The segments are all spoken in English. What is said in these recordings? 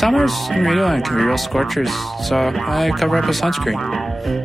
Summers in radio can be real scorchers, so I cover up with sunscreen.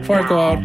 Before I go out,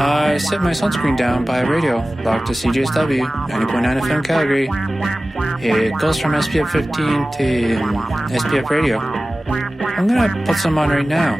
I sit my sunscreen down by a radio locked to CJSW 90.9 FM Calgary. It goes from SPF 15 to um, SPF radio. I'm gonna put some on right now.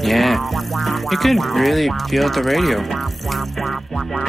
Yeah, you can really feel the radio.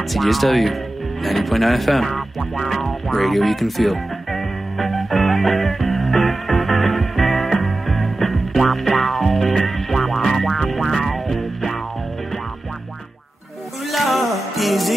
CJSW 90.9 FM. Radio you can feel.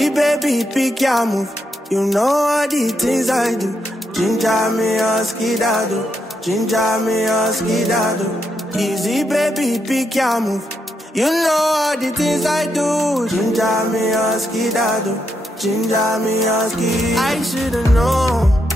Easy baby, pick your move. You know all the things I do. Ginger me a skidado. Ginger me a skidado. Easy baby, pick your move. You know all the things I do. Ginger me a skidado. Ginger me a skid. I should've known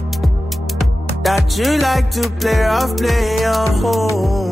that you like to play rough, play your home.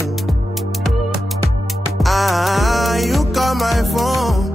Ah, you call my phone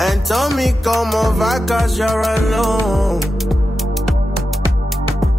and tell me come over cause you're alone.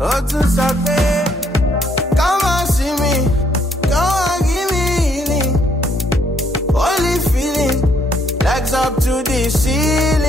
Oh, to sabe, come and see me, come and give me healing. Only feeling, legs up to the ceiling.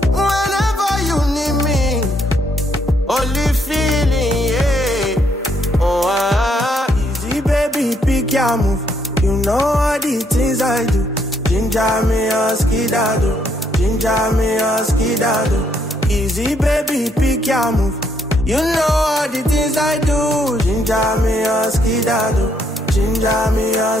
Ginger me a skidado, ginger me a skidado. Easy baby, pick your move. You know all the things I do. Ginger me a skidado, ginger me a.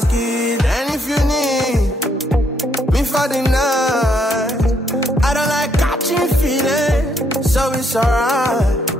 And if you need me for the night, I don't like catching feelings, so it's alright.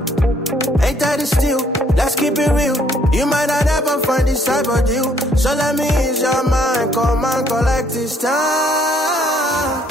Ain't that it still? Let's keep it real. You might not ever find this type of deal. So let me ease your mind. Come and collect this time.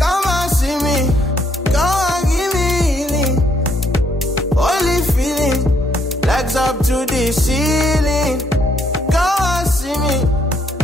Come and see me. Come and give me healing. Only feeling. Legs up to the ceiling. Come and see me.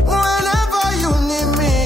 Whenever you need me.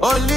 Only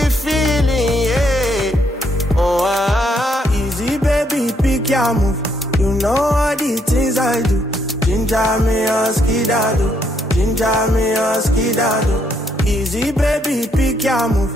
You know all the things I do. Ginger me a skidado. Ginger me a skidado. Easy baby, pick your move.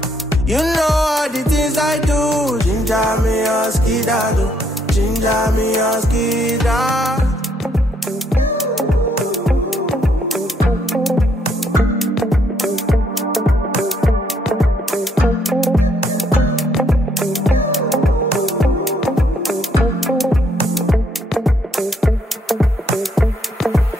You know all the things I do. Ginger me a skidado. Ginger me a skidado.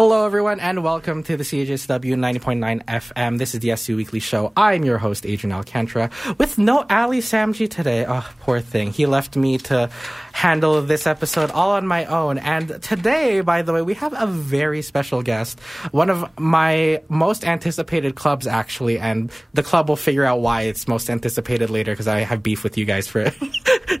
Hello, everyone, and welcome to the CJSW 90.9 FM. This is the SU Weekly Show. I'm your host, Adrian Alcantara, with no Ali Samji today. Oh, poor thing. He left me to handle this episode all on my own. And today, by the way, we have a very special guest. One of my most anticipated clubs, actually, and the club will figure out why it's most anticipated later because I have beef with you guys for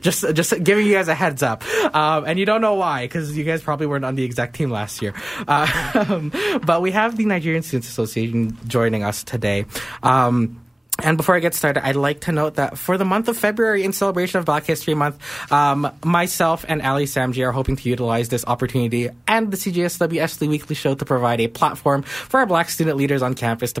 just just giving you guys a heads up. Um, and you don't know why because you guys probably weren't on the exact team last year. Uh, um, but we have the Nigerian Students Association joining us today. Um, and before I get started, I'd like to note that for the month of February, in celebration of Black History Month, um, myself and Ali Samji are hoping to utilize this opportunity and the CJSW SU Weekly Show to provide a platform for our Black student leaders on campus to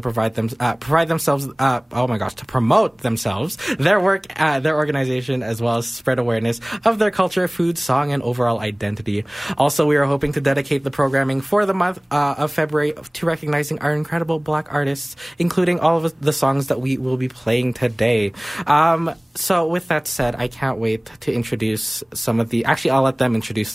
provide them uh, provide themselves. Uh, oh my gosh, to promote themselves, their work, uh, their organization, as well as spread awareness of their culture, food, song, and overall identity. Also, we are hoping to dedicate the programming for the month uh, of February to recognizing our incredible Black artists, including all of the songs that we will be playing today. Um, so, with that said, I can't wait to introduce some of the. Actually, I'll let them introduce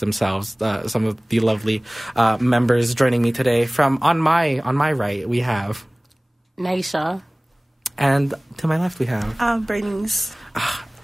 themselves. Uh, some of the lovely uh, members joining me today. From on my on my right, we have Naisha. and to my left we have. Um, Bernice.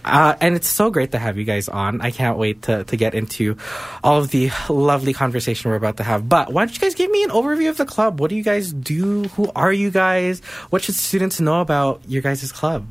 Uh, and it's so great to have you guys on. I can't wait to, to get into all of the lovely conversation we're about to have. But why don't you guys give me an overview of the club? What do you guys do? Who are you guys? What should students know about your guys' club?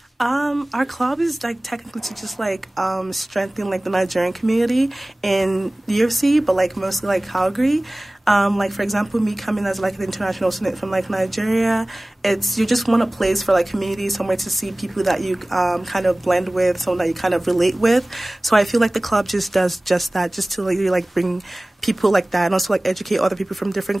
Um, our club is like technically to just like um, strengthen like the Nigerian community in the U of C, but like mostly like Calgary. Um, like for example, me coming as like an international student from like Nigeria, it's you just want a place for like community, somewhere to see people that you um, kind of blend with, someone that you kind of relate with. So I feel like the club just does just that, just to like, really, like bring people like that, and also like educate other people from different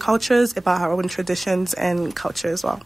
cultures about our own traditions and culture as well.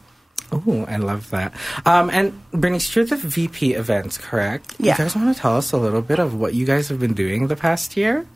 Oh, I love that. Um, and Bernice, you're the VP events, correct? Yeah. You guys want to tell us a little bit of what you guys have been doing the past year?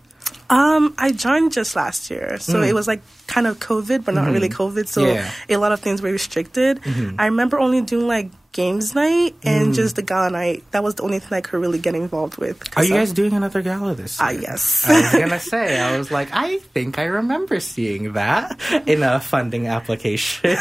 Um, I joined just last year, so mm. it was like kind of COVID, but not really mm-hmm. COVID. So Yeah. a lot of things were restricted. Mm-hmm. I remember only doing like games night and just the gala night. That was the only thing I could really get involved with. Are you guys doing another gala this year? Ah, yes. I was gonna say, I was like, I think I remember seeing that in a funding application.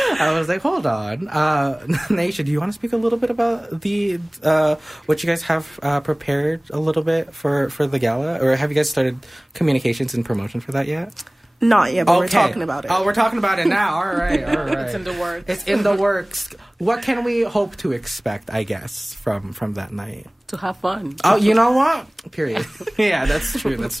I was like, hold on, uh, Naisha, do you want to speak a little bit about the uh, what you guys have uh, prepared a little bit for for the gala, or have you guys started communications and promotion for that yet? Not yet, but we're talking about it. Oh, we're talking about it now. All right, all right. It's in the works. It's in the works. What can we hope to expect? I guess from from that night. to have fun. Oh, you know what? Period. yeah, that's true. That's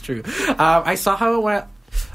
true. Um, I saw how it went.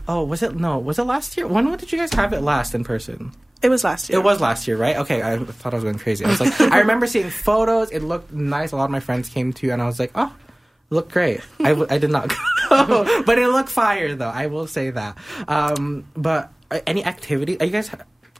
Oh, was it? No, was it last year? When did you guys have it last in person? it was last year. It was last year, right? Okay, I thought I was going crazy. I was like, I remember seeing photos. It looked nice. A lot of my friends came to, and I was like, oh, it looked great. I, w- I did not go, but it looked fire though. I will say that. Um, but uh, any activity? Are you guys?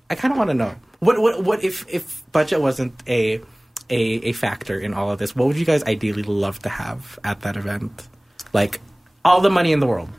I kind of want to know what what what if if budget wasn't a a a factor in all of this? What would you guys ideally love to have at that event? Like all the money in the world.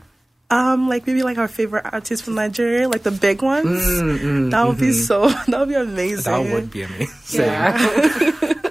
Um, like maybe like our favorite artists from Nigeria, like the big ones. that would be so. That would be amazing. Mm, That would be amazing. Yeah.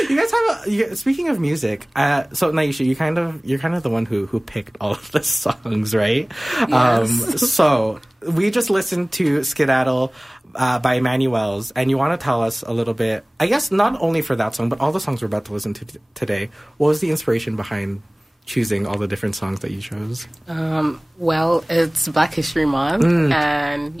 You guys have a. You, speaking of music, uh, so Naisha, you kind of you're kind of the one who who picked all of the songs, right? Um, so we just listened to Skedaddle uh, by Emmanuel's, and you want to tell us a little bit. I guess not only for that song, but all the songs we're about to listen to t- today. What was the inspiration behind choosing all the different songs that you chose? Um, well, it's Black History Month, Mm. and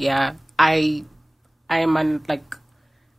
yeah, I, I am an like,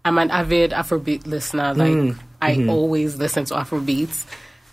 I'm an avid Afrobeat listener. Like, Mm. I Mm-hmm. always listen to Afro beats,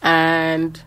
and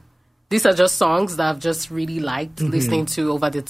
these are just songs that I've just really liked listening to over the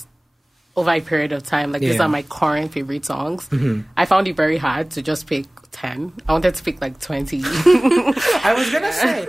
over a period of time. Like, these Mm-hmm. Are my current favorite songs. Mm-hmm. I found it very hard to just pick ten. I wanted to pick like twenty. I was gonna say,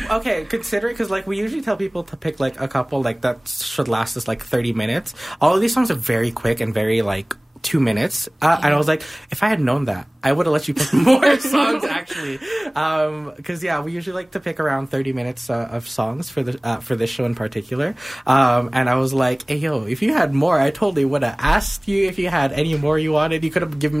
okay, consider it because like we usually tell people to pick like a couple like that should last us like thirty minutes. All of these songs are very quick and very like two minutes, uh, and I was like, if I had known that, I would have let you pick more songs actually, because yeah, we usually like to pick around thirty minutes uh, of songs for the uh, for this show in particular. Um, and I was like, hey yo, if you had more, I totally would have asked you if you had any more you wanted. You could have given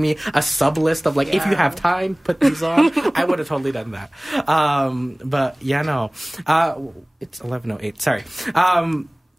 me a sub list of like if you have time, put these on. I would have totally done that. Um, but yeah, no. Uh, it's eleven oh eight. Sorry.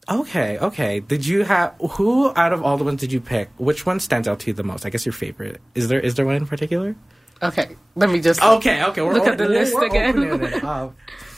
Um, okay, okay. Did you have who out of all the ones did you pick? Which one stands out to you the most? I guess your favorite. Is there is there one in particular? okay, let me just Okay, okay. We're, Look at the we're- list we're again. it.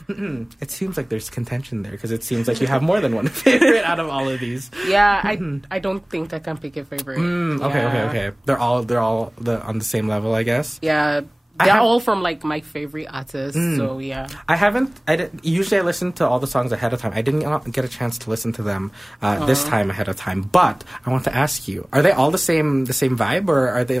Mm-mm. it seems like there's contention there because it seems like you have more than one favorite out of all of these. Yeah, I I don't think I can pick a favorite. Mm, okay, okay, Yeah. okay. They're all they're all the, on the same level, I guess. Yeah, they're have- all from like my favorite artists. So yeah, I haven't. I did, usually I listen to all the songs ahead of time. I didn't get a chance to listen to them uh, this time ahead of time. But I want to ask you: Are they all the same, the same vibe, or are they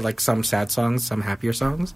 like some sad songs, some happier songs?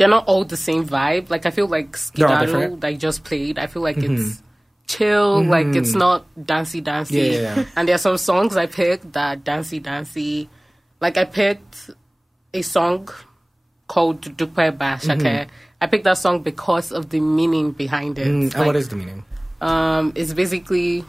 they're not all the same vibe. Like I feel like They're all Skedaddle different? Mm-hmm. that I just played. I feel like it's chill. Like it's not dancey dancey. Yeah, yeah, yeah. And there are some songs I picked that dancey dancey. Like I picked a song called Dupe by Asake. I picked that song because of the meaning behind it. Mm, and what is the meaning? um it's basically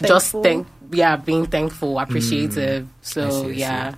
just Thankful? thank yeah being thankful appreciative so Mm. see, I see. yeah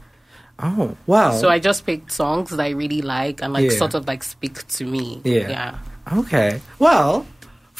Oh, wow. so i just picked songs that i really like and like Yeah. sort of like speak to me Yeah. yeah Okay. Well,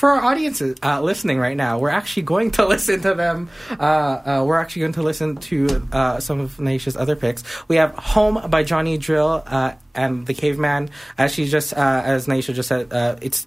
for our audiences uh, listening right now, we're actually going to listen to them. Uh, uh, we're actually going to listen to uh, some of Naisha's other picks. We have "Home" by Johnny Drille uh, and the Cavemen. As she just, uh, as Naisha just said, uh, it's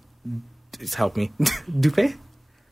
it's help me, Dupe.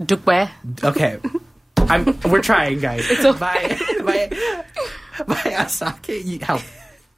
Dukwe. Okay, I'm. We're trying, guys. It's okay. By by by Asake. You- Help.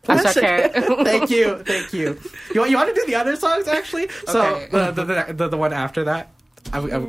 Ashake. thank you, thank you. You want you want to do the other songs actually? So Okay. the, the the the the one after that. I, I,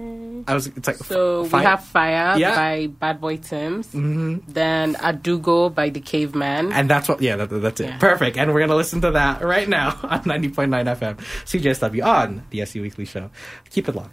I was. It's like So fi- we have Fire Yeah. by Bad Boy Timz. Mm-hmm. Then Adugo by The Cavemen. And that's what, yeah, that, that's it. Yeah. Perfect. And we're going to listen to that right now on 90.9 FM, CJSW on the SU Weekly Show. Keep it long.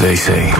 They say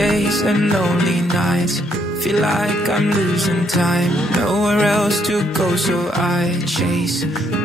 days and lonely nights. Feel like I'm losing time. Nowhere else to go, so I chase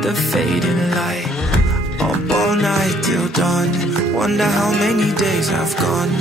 the fading light. Up all night till dawn. Wonder how many days I've gone.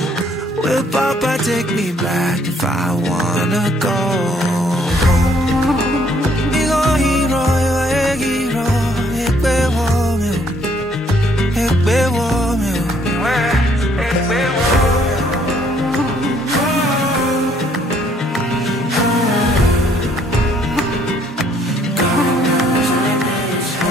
Will Papa take me back if I wanna go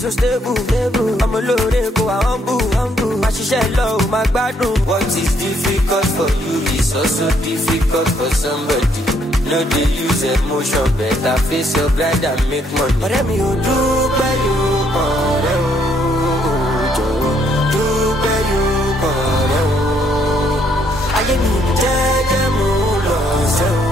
So stable. Ọmọ olóore kò wá humble. Má ṣiṣẹ́ lọ, ò máa gbádùn. What is difficult for you is also difficult for somebody. No dey use emotion, better face your grind and make money. Ọ̀rẹ́ mi ò dúpẹ́ yóò o.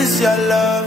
It's your love.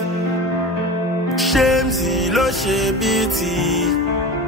Shamesy, lo beauty.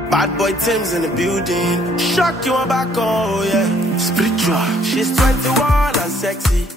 Bad boy Timz in the building. Shock you on back, oh yeah. Spiritual. She's 21 and sexy.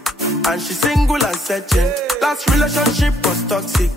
And she's single and searching. Last relationship was toxic.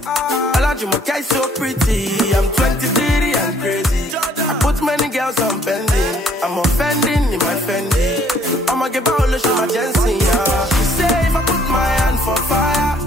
Olajumoke is so pretty. I'm 23 and crazy. I put many girls on bending. I'm offending in my Fendi. I'ma give out a my Jensen, yeah. She say if I put my hand for fire,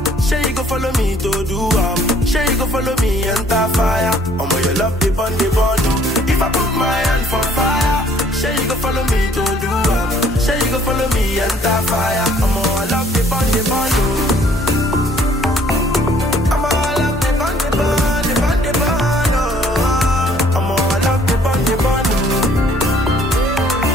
you go follow me to do um. You go follow me enter fire. I'ma you love the bun, the bun. oh. If I put my hand for fire, you go follow me to do um. You go follow me enter fire. I'ma love the bun, the bun.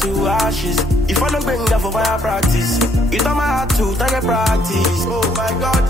To ashes. If I don't bring that for fire practice. You turn my heart to target practice. Oh my god.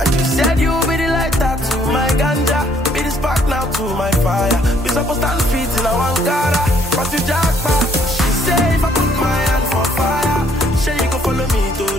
And you said you be the lighter to my ganja. Be the spark now to my fire. We supposed to stand feet in a one cara. But you jackpot. She say if I put my hand for fire. Say you go follow me to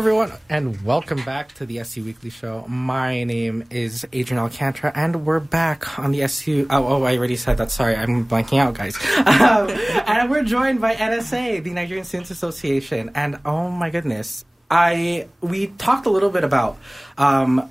everyone, and welcome back to the SU Weekly Show. My name is Adrian Alcantara, and we're back on the SU. Oh, oh I already said that. Sorry, I'm blanking out, guys. Um, and we're joined by NSA, the Nigerian Students Association. And oh my goodness, I we talked a little bit about. Um,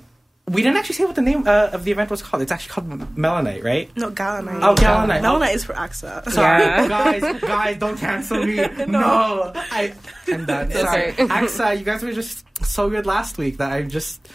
we didn't actually say what the name uh, of the event was called. It's actually called Melanite, right? No, Galanite. Oh, Galanite. Galanite is for AXA. Sorry, Yeah. guys, guys, don't cancel me. no. I, I'm done. Sorry. okay. AXA, you guys were just so good last week that I'm just,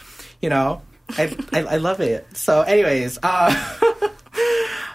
you know, I, I, I love it. So, anyways, uh,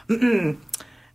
mm-mm.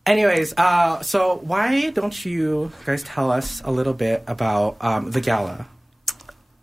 anyways, uh, so why don't you guys tell us a little bit about um, the gala?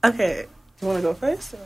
Okay, you want to go first? or-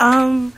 Um,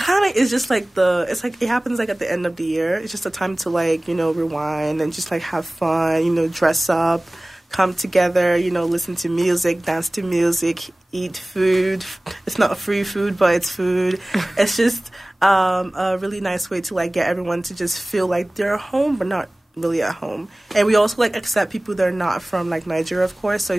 kind of is just like the it's like it happens like at the end of the year. It's just a time to like you know rewind and just like have fun. You know, dress up, come together. You know, listen to music, dance to music, eat food. It's not free food, but it's food. it's just um, a really nice way to like get everyone to just feel like they're home, but not really at home. And we also like accept people that are not from like Nigeria, of course. So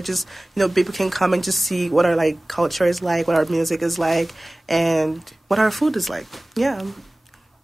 just you know, people can come and just see what our like culture is like, what our music is like, and what our food is like. Yeah,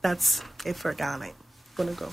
that's it for Ghana. Wanna go?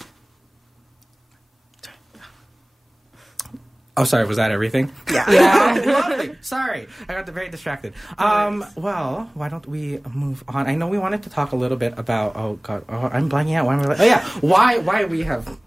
Oh, sorry, was that everything? Yeah. Lovely. Sorry, I got very distracted. Um, well, why don't we move on? I know we wanted to talk a little bit about. Oh God, oh, I'm blanking out. Why am I? Like, oh yeah, why? Why we have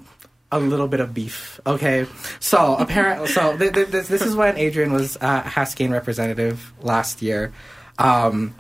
a little bit of beef? Okay, so apparently, so th- th- this, this is when Adrian was uh, Haskayne representative last year. Um,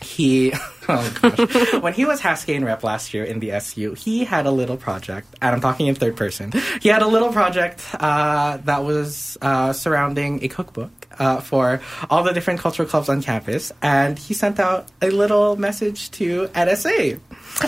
he oh gosh when he was Haskayne rep last year in the SU, he had a little project, and I'm talking in third person. He had a little project uh, that was uh, surrounding a cookbook uh, for all the different cultural clubs on campus, and he sent out a little message to NSA.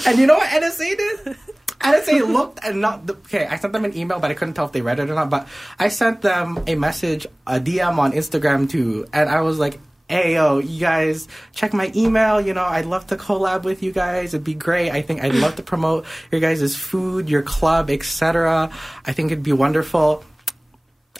And you know what NSA did? NSA looked and not the, okay. I sent them an email, but I couldn't tell if they read it or not. But I sent them a message, a DM on Instagram too, and I was like, "Hey yo, you guys, check my email. You know, I'd love to collab with you guys. It'd be great. I think I'd love to promote your guys' food, your club, etc. I think it'd be wonderful."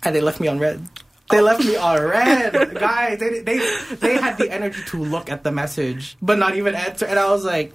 And they left me on read. They left me on read, guys. They, they they had the energy to look at the message, but not even answer. And I was like.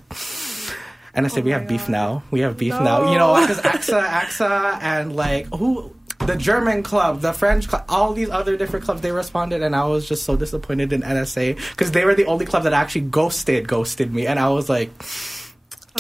And I said, we have beef now. We have beef now. You know, because AXA, AXA, and like who, the German club, the French club, all these other different clubs, they responded, and I was just so disappointed in NSA because they were the only club that actually ghosted, ghosted me, and I was like,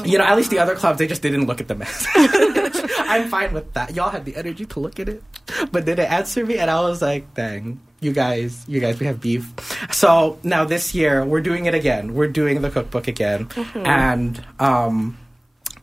you know, at least the other clubs they just didn't look at the message. I'm fine with that. Y'all had the energy to look at it, but didn't answer me, and I was like, dang. You guys, you guys, we have beef. So now this year we're doing it again. We're doing the cookbook again, and um,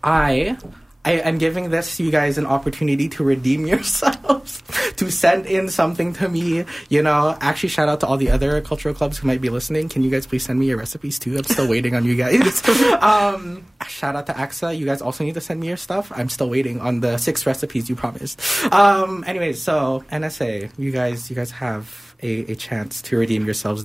I, I am giving this you guys an opportunity to redeem yourselves, to send in something to me. You know, actually, shout out to all the other cultural clubs who might be listening. Can you guys please send me your recipes too? I'm still waiting on you guys. um, shout out to AXA. You guys also need to send me your stuff. I'm still waiting on the six recipes you promised. Um, anyways, so NSA, you guys, you guys have a, a chance to redeem yourselves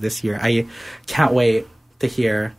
this year. I can't wait to hear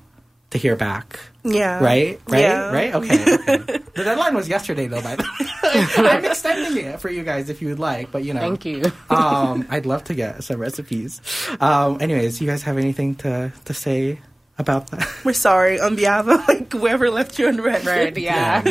to hear back. Yeah. Right? Right? Yeah. Right? Okay. okay. the deadline was yesterday, though, by the way. I'm extending it for you guys if you would like, but you know. Thank you. um, I'd love to get some recipes. Um, anyways, you guys have anything to, to say about that? We're sorry on behalf of like whoever left you on read. Right, yeah.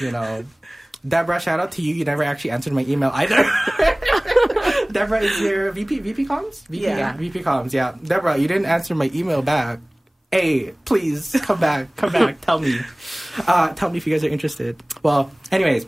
you know, Deborah, shout out to you. You never actually answered my email either. Deborah is your VP, VP comms? VP, Yeah. VP comms, yeah. Deborah, you didn't answer my email back. Hey, please come back, come back, tell me. Uh, tell me if you guys are interested. Well, anyways,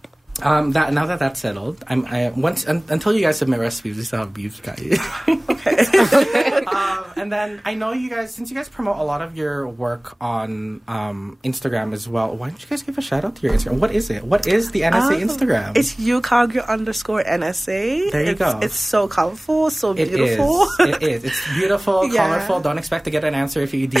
um, that now that that's settled, I'm I once un, until you guys submit recipes, we still have beef, guys. um, and then I know you guys, since you guys promote a lot of your work on um, Instagram as well. Why don't you guys give a shout out to your Instagram? What is it? What is the NSA Um, Instagram? It's Ukagra underscore NSA. There you it's, go. It's so colorful, so It is. beautiful. it is. It's beautiful, Yeah. colorful. Don't expect to get an answer if you DM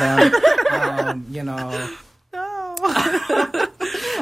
them. um, you know, no.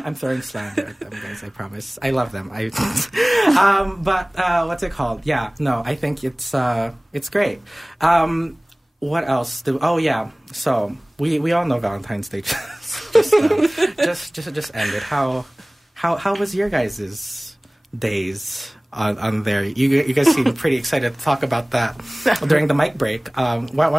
I'm throwing slander at them, guys. I promise. I love them. I, um, but uh, what's it called? Yeah, no, I think it's uh, it's great. Um, what else? Do, oh yeah. So we we all know Valentine's Day. just just, uh, just just just ended. How how how was your guys' days? on, on there. You you guys seem pretty excited to talk about that during the mic break. Um, why, why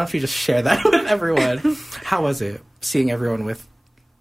don't you just share that with everyone? How was it seeing everyone with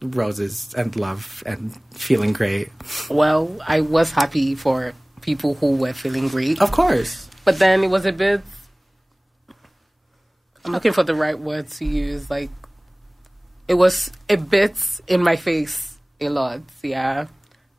roses and love and feeling great? Well, I was happy for people who were feeling great, Of course. but then it was a bit. I'm looking for the right word to use. Like, it was a bit in my face a lot, yeah.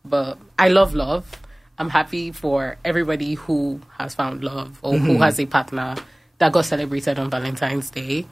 But I love love. I'm happy for everybody who has found love or who mm-hmm. has a partner that got celebrated on Valentine's Day.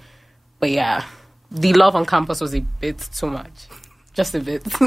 But yeah, the love on campus was a bit too much. Just a bit.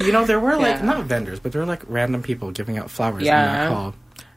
You know, there were like Yeah. not vendors, but there were like random people giving out flowers in Yeah. that hall.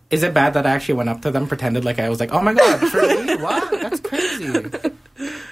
Is it bad that I actually went up to them, pretended like I was like, "Oh my god, me? What? That's crazy!"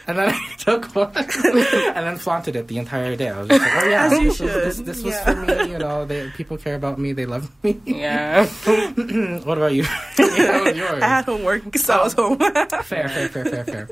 And then I took one, and then flaunted it the entire day. I was just like, "Oh yeah, As you this, was- this, should. this was Yeah. for me." You know, they, people care about me. They love me. yeah. what about you? How was yours? I had homework, so I was home. Fair, fair, fair, fair, fair.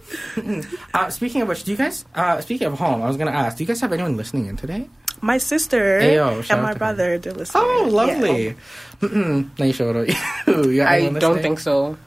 uh, speaking of which, do you guys? Uh, speaking of home, I was gonna ask. Do you guys have anyone listening in today? my sister Ayo, and my to her. brother did listen. Oh, lovely. Mm-mm. Naisha, what about you? You I don't listening? think so.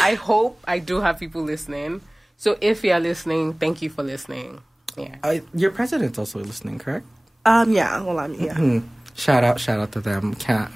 I hope I do have people listening. So if you are listening, thank you for listening. Yeah. Uh, your president's also listening, correct? Um, yeah. Well, I mean, yeah. Hmm. Shout out, shout out to them. Can't.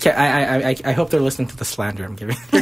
can't I, I, I, I hope they're listening to the slander I'm giving.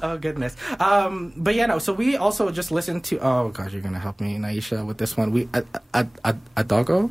oh goodness. Um, but yeah, no. So we also just listened to. Oh gosh, you're gonna help me, Naisha, with this one. We a a a, a doggo.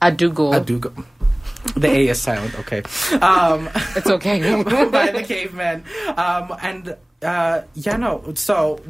I do go. A. The A is silent. Okay. Um, It's okay. by the Cavemen. Um, and uh, yeah, no. So,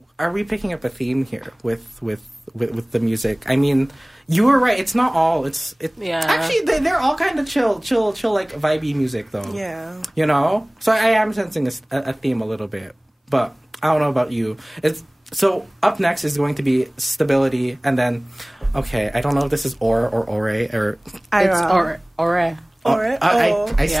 are we picking up a theme here with with with, with the music? I mean, you were right. It's not all. It's it. Yeah. Actually, they, they're all kind of chill, chill, chill, like vibey music, though. Yeah. You know. So I am sensing a theme a little bit, but I don't know about you. It's so up next is going to be stability, and then okay, I don't know if this is or or ore or. I, it's uh, or or Or- I, I, oh. I still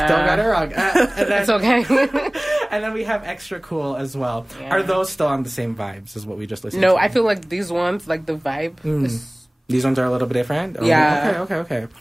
Yeah. got it wrong. Uh, and then, it's okay. and then we have extra cool as well. Yeah. Are those still on the same vibes as what we just listened no, to? I feel like these ones, like the vibe. Mm. is- these ones are a little bit different. Oh, Yeah. Okay. Okay. Okay.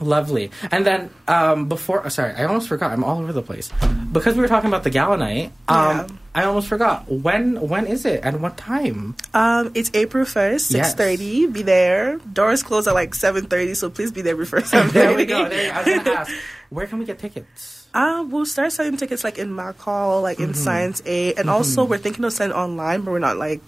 Lovely. And then um, before, oh, sorry, I almost forgot. I'm all over the place because we were talking about the gala night. Um, Yeah. I almost forgot when. When is it and what time? Um, it's April first, Yes. six thirty. Be there. Doors close at like seven thirty, so please be there before seven There we go. There, I was gonna ask, where can we get tickets? Um, we'll start selling tickets like in Mac Hall, like Mm-hmm. in Science A, and also we're thinking of selling online, but we're not like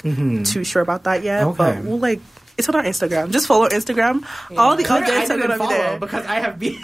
too sure about that yet. Mm-hmm. Okay. But we'll like it's on our Instagram. Just follow Instagram. All the I updates are gonna be follow there. because I have been.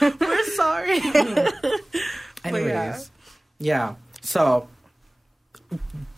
We're sorry. Anyways, yeah. So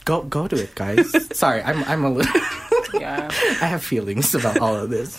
go go to it, guys. Sorry, I'm I'm a little. Yeah. I have feelings about all of this,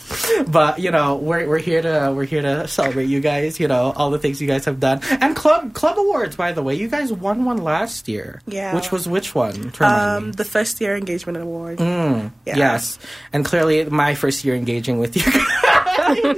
but you know we're we're here to we're here to celebrate you guys. You know all the things you guys have done, and club club awards. By the way, you guys won one last year. Yeah. which was which one? Um, the first year engagement award. Mm, yeah. Yes, and clearly my first year engaging with you guys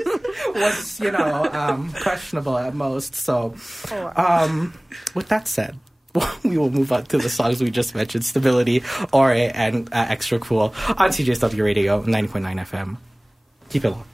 was you know um, questionable at most. So, Oh, um, with that said. We will move on to the songs we just mentioned: "Stability," "Ore," and uh, "Extra Cool" on CJSW Radio, ninety point nine FM. Keep it locked.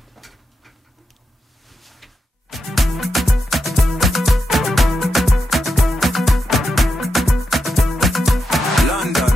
London.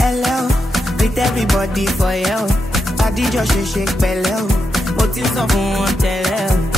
Hello, greet everybody for you. Adijọ́ ṣe ṣe pẹ̀lẹ́ mo ti sọ fún wọn.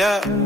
Yeah.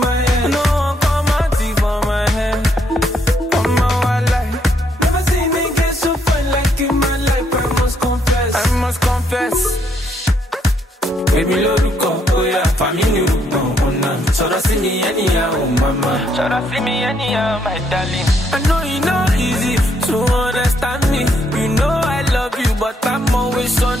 Should I see me anyhow, my darling? I know you know easy to understand me. You know I love you, but I'm always on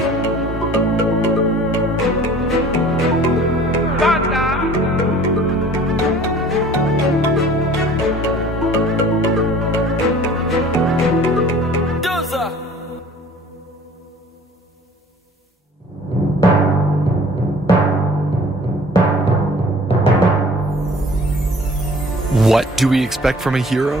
expect from a hero?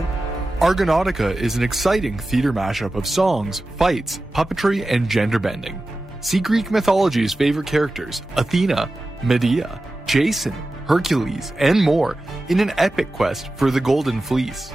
Argonautica is an exciting theater mashup of songs, fights, puppetry, and gender bending. See Greek mythology's favorite characters Athena, Medea, Jason, Hercules, and more in an epic quest for the Golden Fleece.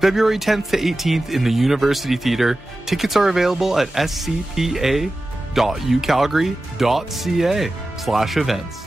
February 10th to 18th in the University Theatre. Tickets are available at scpa.ucalgary.ca slash events.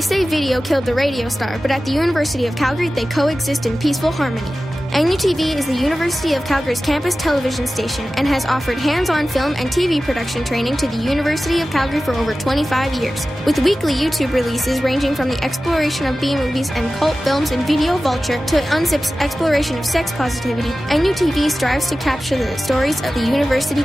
They say video killed the radio star, but at the University of Calgary, they coexist in peaceful harmony. NUTV is the University of Calgary's campus television station and has offered hands on film and TV production training to the University of Calgary for over 25 years. With weekly YouTube releases ranging from the exploration of B movies and cult films in Video Vulture to Unzip's exploration of sex positivity, NUTV strives to capture the stories of the university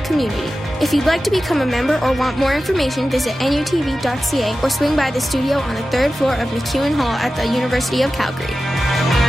community. If you'd like to become a member or want more information, visit nutv.ca or swing by the studio on the third floor of MacEwan Hall at the University of Calgary.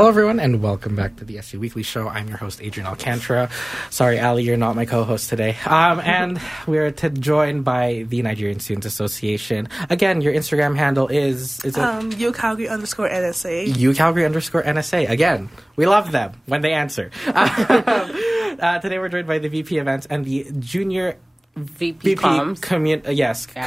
Hello, everyone, and welcome back to the SU Weekly Show. I'm your host, Adrian Alcantara. Sorry, Ali, you're not my co-host today. Um, and we're to joined by the Nigerian Students Association. Again, your Instagram handle is is it Um, U Calgary underscore NSA. UCalgary underscore NSA. Again, we love them when they answer. uh, today we're joined by the VP events and the junior VP, VP comms. commu- uh, yes, Yeah.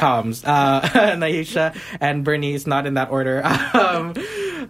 comms. Uh, Naisha and Bernice, not in that order. um,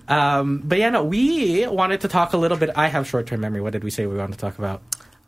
um, but yeah, no, we wanted to talk a little bit. I have short term memory. What did we say we wanted to talk about?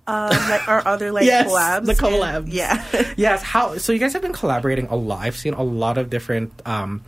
Um, like our other like Yes, collabs. the and- collabs. yeah. yes, how? So you guys have been collaborating a lot. I've seen a lot of different. Um,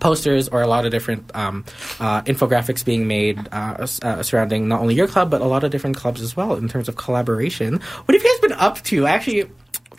posters or a lot of different um, uh, infographics being made uh, uh, surrounding not only your club but a lot of different clubs as well in terms of collaboration what have you guys been up to actually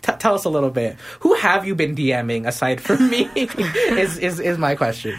t- tell us a little bit who have you been dming aside from me is, is is my question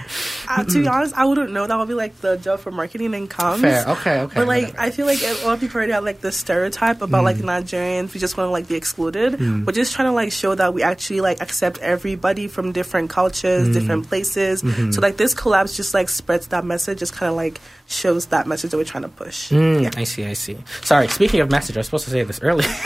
Uh, to be honest, I wouldn't know. That would be like the job for marketing and comms. Fair. Okay, okay, But like, whatever. I feel like a lot of people already have like the stereotype about like Mm. Nigerians. We just want to like be excluded. Mm. We're just trying to like show that we actually like accept everybody from different cultures, Mm. different places. Mhm. So like this collabs just like spreads that message. Just kind of like shows that message that we're trying to push. Mm, I see, I see. Sorry, speaking of message, I was supposed to say this earlier.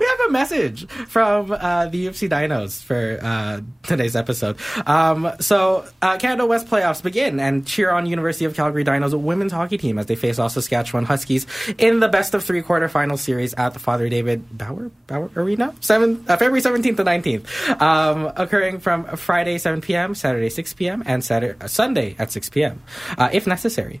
a message from uh, the U of C Dinos for uh, today's episode. Um, so, uh, Canada West playoffs begin and cheer on University of Calgary Dinos women's hockey team as they face off Saskatchewan Huskies in the best of three quarterfinal series at the Father David Bauer Bauer Arena, seven uh, February seventeenth to nineteenth, um, occurring from Friday seven p.m., Saturday six p.m., and Saturday uh, Sunday at six p.m. Uh, if necessary.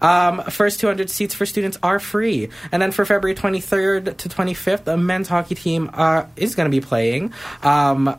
Um, first two hundred seats for students are free, and then for February twenty third to twenty fifth, the men's hockey team uh, is going to be playing. Um,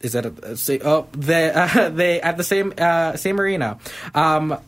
is that a, a oh they uh, they at the same uh, same arena um,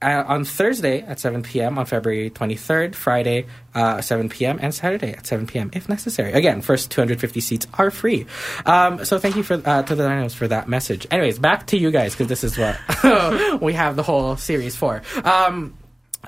uh, on Thursday at 7 p.m. on February 23rd, Friday uh, 7 p.m. and Saturday at 7 p.m. if necessary. Again, first 250 seats are free. Um, so thank you for uh, to the Dinos for that message. Anyways, back to you guys because this is what we have the whole series for. Um,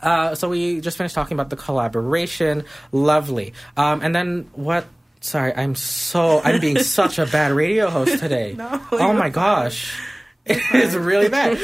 uh, so we just finished talking about the collaboration. Lovely. Um, and then what? Sorry, I'm so I'm being such a bad radio host today. No, oh my gosh, it is really bad.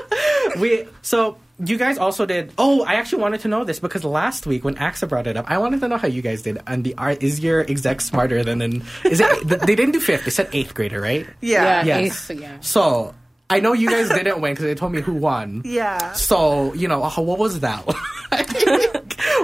we so you guys also did. Oh, I actually wanted to know this because last week when AXA brought it up, I wanted to know how you guys did. And the art is your exec smarter than an is it? they didn't do fifth. They said eighth grader, right? Yeah. Yeah, Yes. eighth, yeah. So I know you guys didn't win because they told me who won. Yeah. So you know, uh, what was that?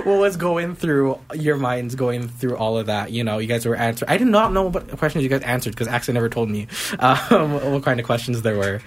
What was going through your minds going through all of that? You know, you guys were answering. I did not know what questions you guys answered because Axel never told me um, what kind of questions there were.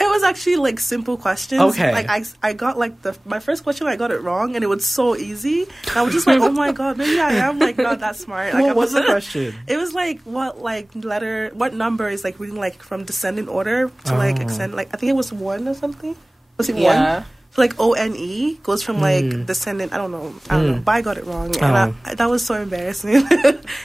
It was actually like simple questions. Okay. Like I, I got like the my first question I got it wrong and it was so easy. And I was just like, oh my god, maybe I am like not that smart. Like, What was the question? It was like what like letter, what number is like reading like from descending order to like Oh. extend. Like I think it was one or something. Was it Yeah. one? Like O N E goes from like Hmm. descendant. I don't know. I don't know. Mm. But I got it wrong, and Oh. I, that was so embarrassing.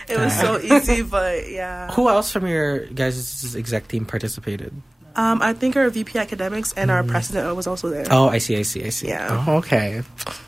it was so easy, but yeah. Who else from your guys' exec team participated? Um, I think our VP academics and our president was also there. Hmm. Oh, I see, I see, I see. Yeah. Oh, okay.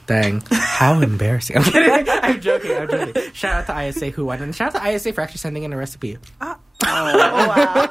Dang. How embarrassing. I'm kidding. I'm joking. I'm joking. Shout out to ISA who won. And shout out to ISA for actually sending in a recipe. Oh, wow.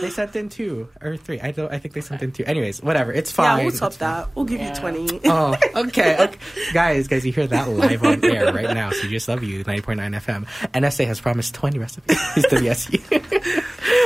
They sent in two or three. I don't. I think they sent in two. Anyways, whatever. It's fine. Yeah, we'll top It's fine. that. We'll give you 20. Oh, okay. okay. guys, guys, you hear that live on air right now. So just love you, 90.9 FM. NSA has promised 20 recipes to the SU.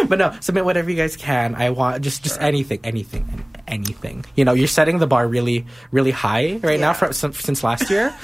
but no, submit whatever you guys can. I want just just anything, anything, anything. You know, you're setting the bar really, really high right now from, since, since last year.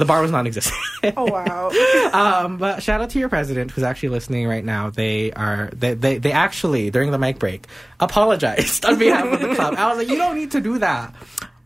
The bar was non-existent. oh wow. um, but shout out to your president who's actually listening right now. They are they, they they actually during the mic break apologized on behalf of the club. I was like, you don't need to do that.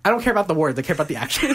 I don't care about the words. I care about the action.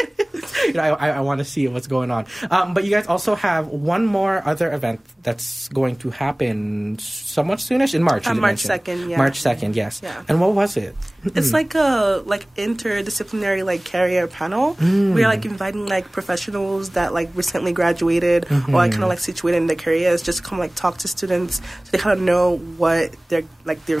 you know, I, I, want to see what's going on. Um, but you guys also have one more other event that's going to happen somewhat soonish in March. You March 2nd, yeah. March second, yes. Yeah. And what was it? It's like a like interdisciplinary like carrier panel. Mm. We're like inviting like professionals that like recently graduated or like kind of like situated in their careers just to come like talk to students so they kind of know what their like their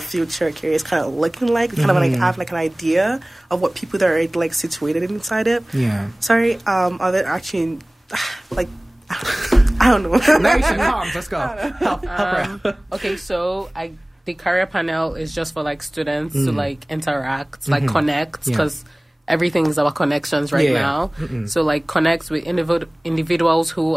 future career is kind of looking like. Kind of like have like an idea of what people that are like situated inside it. Yeah. Sorry, um, are there actually like I don't know. Naisha comms, let's go. Help, help her Um, okay, so I the career panel is just for like students to Mm. like interact, like Mhm. connect, Yeah. because everything is about connections right Yeah. now. Mm-mm. So like connect with individ- individuals who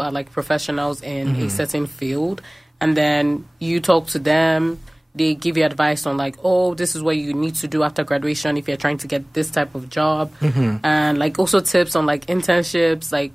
are like professionals in a Mhm. certain field, and then you talk to them. They give you advice on like, oh, this is what you need to do after graduation if you're trying to get this type of job, Mhm. and like also tips on like internships, like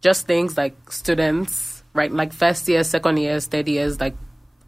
just things like students, right? Like first years, second years, third years. Like,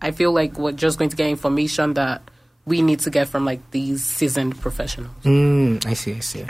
I feel like we're just going to get information that we need to get from like these seasoned professionals. Mm, I see, I see.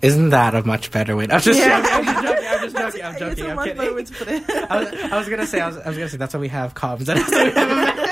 Isn't that a much better way? I'm just Yeah. joking. I'm just joking. I'm just joking. I'm joking. It's a I'm much kidding. better way to put it. I was, I was gonna say. I was, I was gonna say that's why we have comms. That's why we have events.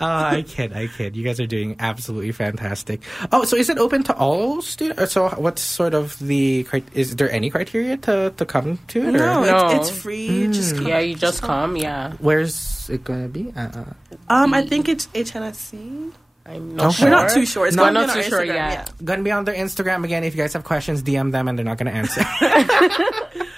I kid, I kid. You guys are doing absolutely fantastic. Oh, so is it open to all students? So, what's sort of the is there any criteria to, to come to it? No, or? it's, it's free. Just come. yeah, you just come. Yeah, Where's it gonna be? Uh, uh, Um, I think it's HNSC. I'm not We're not too sure. It's No, gonna not be on too our sure Instagram, yet. Gonna be on their Instagram again. If you guys have questions, DM them, and they're not gonna answer.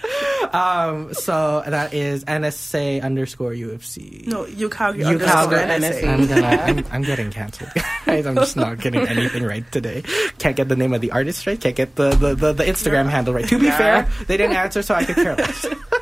um, so that is NSA underscore U of C. No, you Calgary You underscore Calgary. NSA. I'm gonna. I'm, I'm getting canceled, guys. I'm just not getting anything right today. Can't get the name of the artist right. Can't get the the, the, the Instagram handle right. To be Yeah. fair, they didn't answer, so I could care less.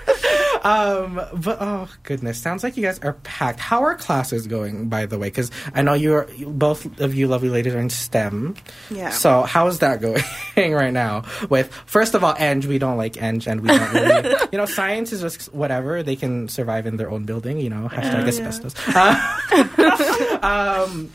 um, but oh goodness, sounds like you guys are packed. How are classes going, by the way? Because I know you're both of you lovely ladies are in STEM. Yeah. So how is that going right now? With first of all, Eng, we don't like Eng, and we don't really, you know, science is just whatever. They can survive in their own building. You know, hashtag Yeah. asbestos. Uh, um,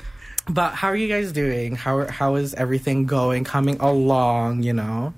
but how are you guys doing? How how is everything going? Coming along? You know.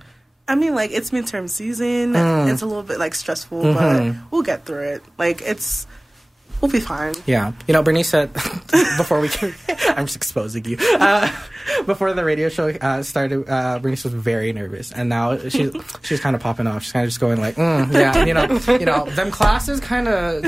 I mean, like it's midterm season. Mm. It's a little bit like stressful, Mhm. but we'll get through it. Like it's, we'll be fine. Yeah, you know, Bernice said before we can, I'm just exposing you. Uh, before the radio show uh, started, uh, Bernice was very nervous, and now she's she's kind of popping off. She's kind of just going like, mm, yeah, you know, you know, them classes kind of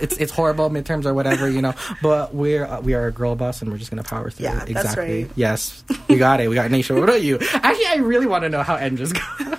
it's it's horrible midterms or whatever, you know. But we're uh, we are a girl boss, and we're just gonna power through. Yeah, it. that's exactly. right. Yes, we got it. We got nation. What about you? Actually, I really want to know how Endra's going.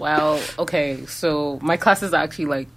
Well, okay, so my classes are actually like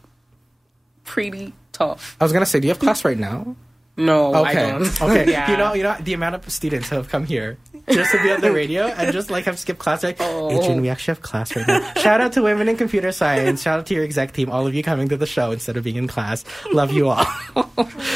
pretty tough. I was gonna say, do you have class right now? No, I Okay. don't. Okay. Yeah. You know, you know the amount of students who have come here just to be on the radio and just like have skipped class. Like, Oh. Adrian, we actually have class right now. Shout out to women in computer science. Shout out to your exec team. All of you coming to the show instead of being in class. Love you all.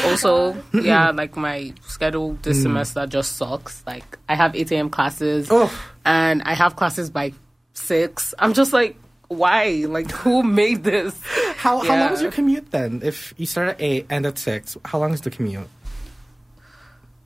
also, yeah, like my schedule this Mm. semester just sucks. Like I have 8 a.m. classes, Oh. and I have classes by six. I'm just like, why? Like, who made this? How how long Yeah. is your commute then? If you start at eight and at six, how long is the commute?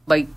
Like,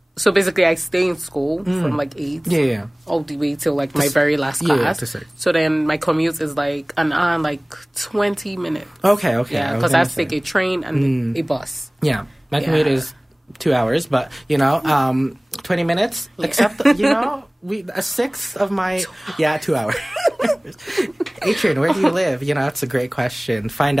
so basically, I stay in school Mm. from like eight, Yeah, yeah. all the way till like my very last class. six. So then my commute is like an hour, and like 20 minutes. Okay, okay. Yeah, because I, have to take a train and Mm. a bus. Yeah, my commute Yeah. is two hours, but you know, um, twenty minutes. Except you know, we a sixth of my yeah two hours. Adrian, where do you live? You know, that's a great question. Find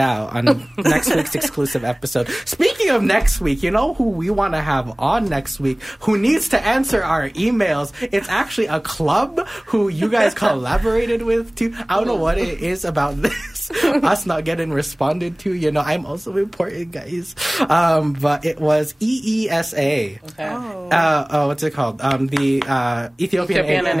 out on next week's exclusive episode. Speaking of next week, you know who we want to have on next week? Who needs to answer our emails? It's actually a club who you guys collaborated with too. I don't know what it is about this. Us not getting responded to. You know, I'm also important, guys. Um, but it was EESA. Okay. Uh, oh, what's it called? Um, the uh, Ethiopian, Ethiopian and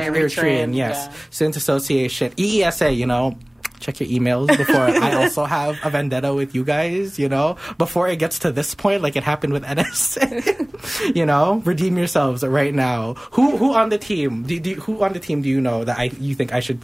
and Eritrean, Eritrean, yes, yeah. Students Association, EESA. You know, check your emails before I also have a vendetta with you guys. You know, before it gets to this point, like it happened with NSA. you know, redeem yourselves right now. Who who on the team? Do, do who on the team do you know that I you think I should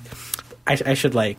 I, I should like.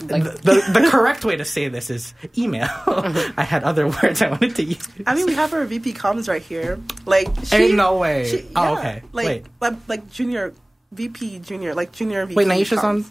The, the, the correct way to say this is email. Uh-huh. I had other words I wanted to use. I mean, we have our VP comms right here. Like, she, Ain't no way. she- Oh, okay. Like, Wait. like, like junior VP, junior, like junior VP. Wait, Naisha's on.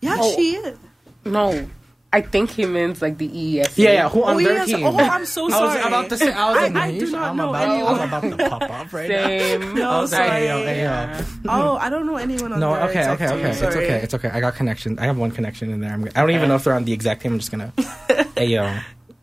Yeah, Oh. she is. No, I think he means like the EES. Yeah, yeah. Who on Oh, their yes. team? Oh, I'm so sorry. I sorry. was about to say. I was I- like, I do not I'm know about, anyone. I'm about to pop up right now. Same. No, oh, I sorry. like, yo, yeah. Oh, I don't know anyone on No, their okay, exact okay, team, okay. It's okay. It's okay. I got connection. I have one connection in there. I'm, I don't even know if they're on the exact team. I'm just gonna. hey yo,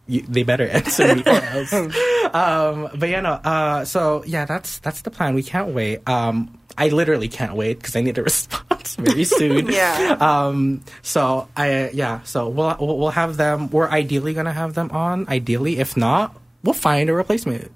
you, they better answer me or else. Um, but yeah, no. Uh, so yeah, that's that's the plan. We can't wait. Um, I literally can't wait because I need a response very soon. Yeah. Um. So I yeah. So we'll we'll have them. We're ideally gonna have them on. Ideally, if not, we'll find a replacement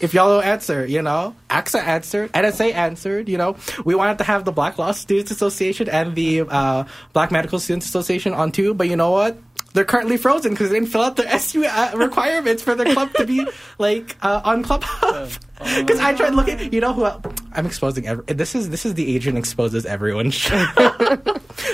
if y'all don't answer, you know, AXA answered, NSA answered, you know, we wanted to have the Black Law Students Association and the uh, Black Medical Students Association on too, but you know what? They're currently frozen because they didn't fill out their SU uh, requirements for their club to be like uh, on Club Hub. Because I tried looking, you know who? el- I'm exposing every. This is this is the agent exposes everyone show.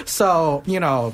so you know,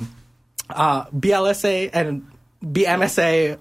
uh, BLSA and BMSA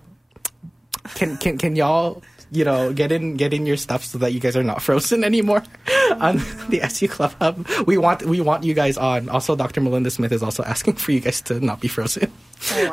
can can can y'all you know get in get in your stuff so that you guys are not frozen anymore on the SU Club Hub. We want we want you guys on. Also, Dr. Melinda Smith is also asking for you guys to not be frozen.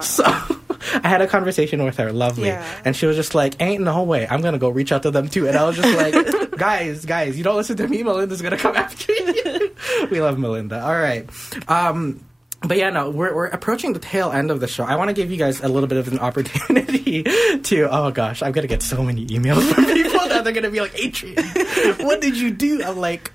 So I had a conversation with her, lovely, Yeah. and she was just like, "Ain't no way, I'm gonna go reach out to them too." And I was just like, "Guys, guys, you don't listen to me. Melinda's gonna come after you." we love Melinda. All right. Um, but yeah, no, we're, we're approaching the tail end of the show. I want to give you guys a little bit of an opportunity to, oh gosh, I'm going to get so many emails from people that they're to be like, Adrian, what did you do? I'm like,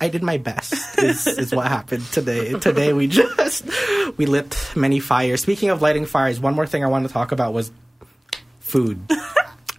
I did my best, is, is what happened today. Today we just, we lit many fires. Speaking of lighting fires, one more thing I want to talk about was food.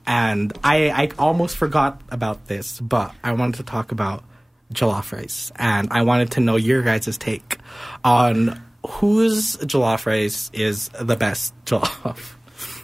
and I, I almost forgot about this, but I wanted to talk about jollof rice. And I wanted to know your guys' take on whose jollof rice is the best jollof.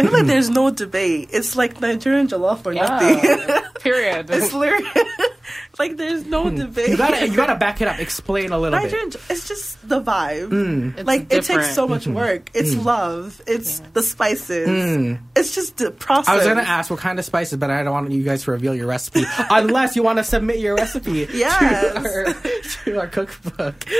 I feel like there's no debate. It's like Nigerian jollof or Yeah. nothing. Period. it's literally like there's no debate. Hmm. You gotta, you gotta back it up. Explain a little bit. Nigerian, bit. jo- it's just the vibe. Mm. It's like it takes so much work. It's Mm. love. It's the spices. Mm. It's just the process. I was gonna ask what kind of spices, but I don't want you guys to reveal your recipe unless you want to submit your recipe Yes. To, our, cookbook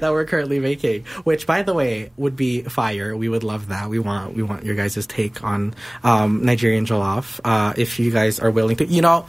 that we're currently making. Which, by the way, would be fire. We would love that. We want we want your guys' take on um, Nigerian jollof. Uh, if you guys are willing to, you know.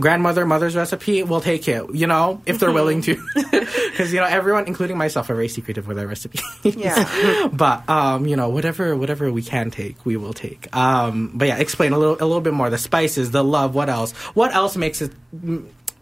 Grandmother, mother's recipe, we'll take it. You know, if they're willing to, because you know everyone, including myself, are very secretive with our recipes. Yeah. but um, you know, whatever whatever we can take, we will take. Um, but yeah, explain a little a little bit more. The spices, the love. What else? What else makes it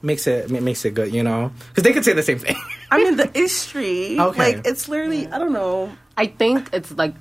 makes it makes it good? You know, because they could say the same thing. I mean, the history. Okay. Like it's literally. I don't know. I think it's like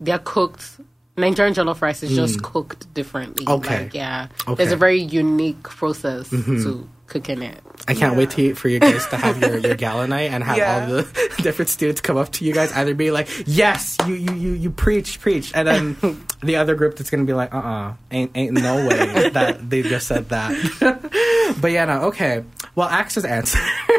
they're cooked. Nigerian jollof rice is just Mm. cooked differently. Okay. Like, yeah. Okay. There's a very unique process Mhm. to cooking it. I can't wait to, for you guys to have your, your gala night and have Yeah. all the different students come up to you guys, either be like, "Yes, you you you, you preach, preach," and then the other group that's gonna be like, "Uh, uh ain't ain't no way that they just said that." but yeah, no, okay. Well, Axe's answer,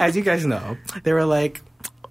as you guys know, they were like,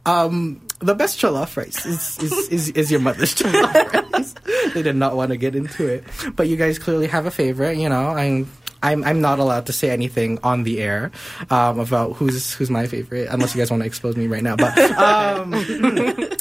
um, "The best jollof rice is is, is, is your mother's jollof rice." they did not want to get into it, but you guys clearly have a favorite. You know, I'm. I'm I'm not allowed to say anything on the air um, about who's who's my favorite, unless you guys want to expose me right now. But um,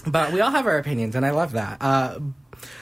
but we all have our opinions, and I love that. Uh,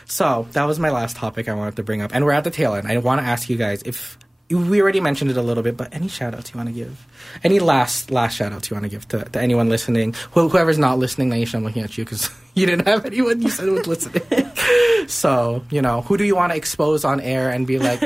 so that was my last topic I wanted to bring up, and we're at the tail end. I want to ask you guys if we already mentioned it a little bit, but any shout outs you want to give? Any last last shout outs you want to give to, to anyone listening? Who, whoever's not listening, Naisha, I'm looking at you because you didn't have anyone you said was listening. so you know, who do you want to expose on air and be like?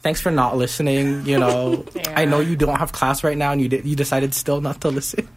Thanks for not listening. You know, I know you don't have class right now, and you you decided still not to listen.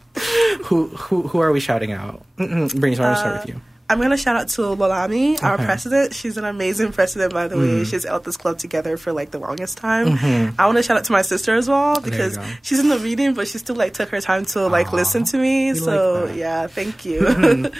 who who who are we shouting out? Mm-mm. Brittany, so I want to start with you. I'm gonna shout out to Lolami, our Okay. president. She's an amazing president, by the way. Mm. She's held this club together for like the longest time. Mhm. I want to shout out to my sister as well because she's in the meeting, but she still like took her time to like listen to me. we So like yeah, thank you. Mhm.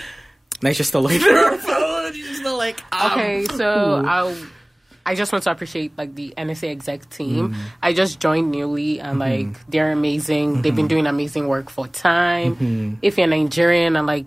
Naisha's still looking at her phone. She's still like, um, Okay, so. I'll. I just want to appreciate like the NSA exec team. Mhm. I just joined newly, and like they're amazing. They've been doing amazing work for time. Mhm. If you're Nigerian and like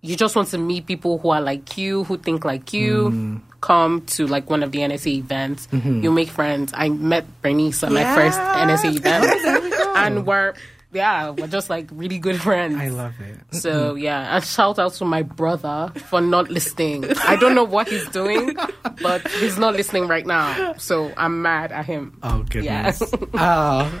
you just want to meet people who are like you, who think like you, come to like one of the NSA events. Mhm. You'll make friends. I met Bernice at my first NSA event, there we go. and we're yeah, we're just like really good friends. I love it. So yeah, and shout out to my brother for not listening. I don't know what he's doing, but he's not listening right now. So I'm mad at him. Oh Yeah. goodness. oh,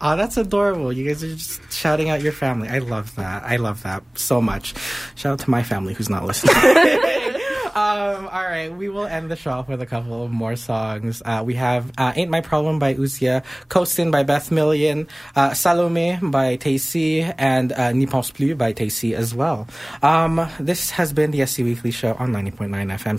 oh, that's adorable. You guys are just shouting out your family. I love that. I love that so much. Shout out to my family who's not listening. um, all right, we will end the show off with a couple of more songs. Uh, we have uh, "Ain't My Problem" by Uzia, "Coastin" by Beth Million, uh, "Salome" by Tayc, and uh, "N'y pense plus" by Tayc as well. Um, this has been the SU Weekly Show on 90.9 FM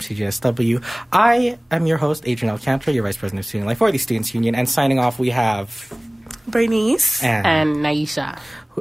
CJSW. I am your host, Adrian Alcantara, your Vice President of Student Life for the Students Union, and signing off, we have Bernice and, And Naisha.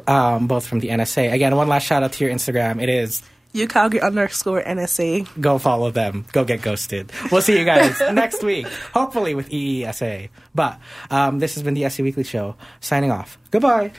um, both from the NSA. Again, one last shout out to your Instagram. It is you Calgary underscore NSA. go follow them. Go get ghosted. We'll see you guys next week, hopefully with EESA. But um, this has been the SU Weekly Show. Signing off. Goodbye.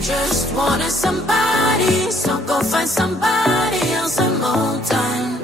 Just wanted somebody, so go find somebody else some more time.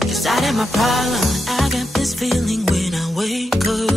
Cause that ain't my problem. I got this feeling when I wake up.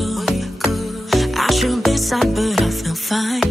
I should be sad, but I feel fine.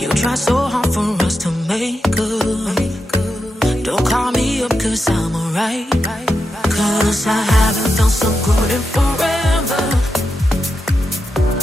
You try so hard for us to make up. Don't call me up, cause I'm alright. Cause I haven't felt so good in forever.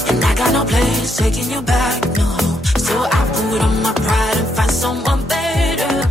And I got no place taking you back, no. So I put on my pride and find someone better.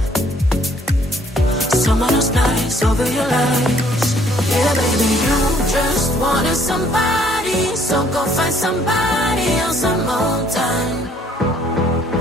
Someone who's nice over your lies. Yeah, baby, you just wanted somebody. So go find somebody else some more time.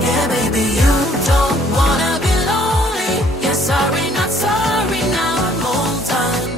Yeah, baby, you don't wanna be lonely. Yeah, sorry, not sorry, now I'm all done.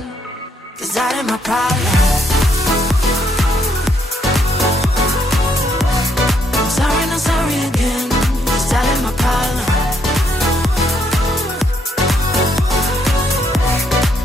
Cause that ain't my problem. I'm sorry, not sorry again. That ain't my problem.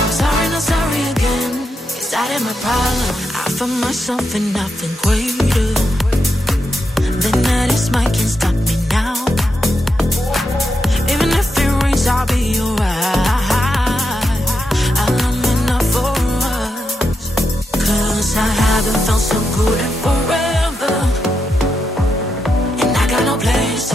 I'm sorry, not sorry that ain't my problem. I found myself in nothing greater. The night is mine, can't stop